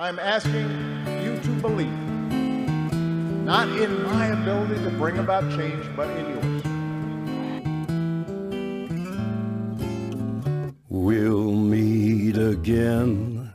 I'm asking you to believe, not in my ability to bring about change, but in yours. We'll meet again.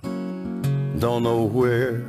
Don't know where,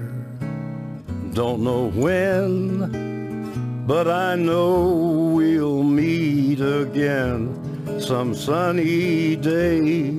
don't know when, but I know we'll meet again some sunny day.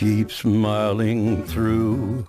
Keep smiling through,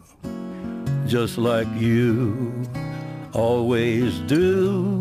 just like you always do,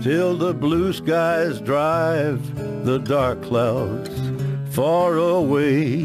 till the blue skies drive the dark clouds far away.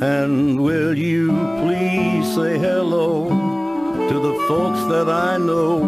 And will you please say hello to the folks that I know?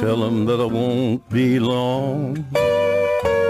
Tell them that I won't be long.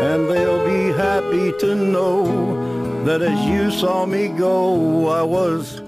And they'll be happy to know that as you saw me go, I was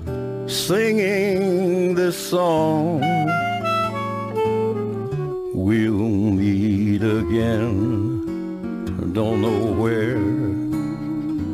singing this song. We'll meet again. Don't know where,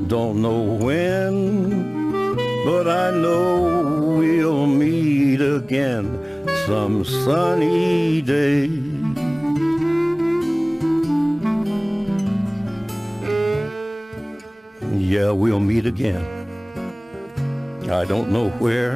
don't know when, but I know we'll meet again some sunny day. Yeah, we'll meet again. I don't know where,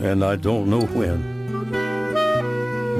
and I don't know when,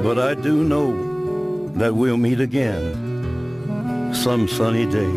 but I do know that we'll meet again some sunny day.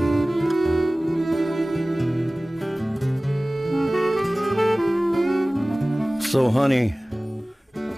So honey,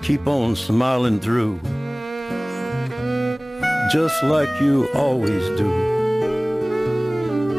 keep on smiling through, just like you always do,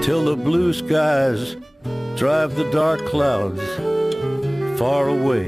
till the blue skies drive the dark clouds far away.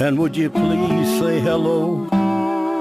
And would you please say hello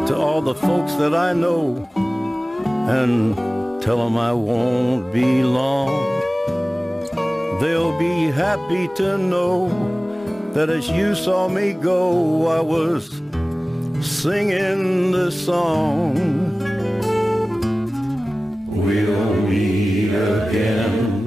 to all the folks that I know and tell them I won't be long. They'll be happy to know that as you saw me go, I was singing this song. again.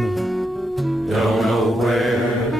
Don't know where,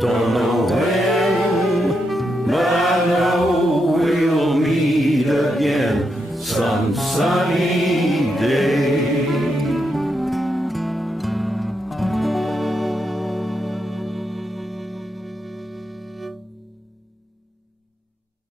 don't know when, but I know we'll meet again some sunny day.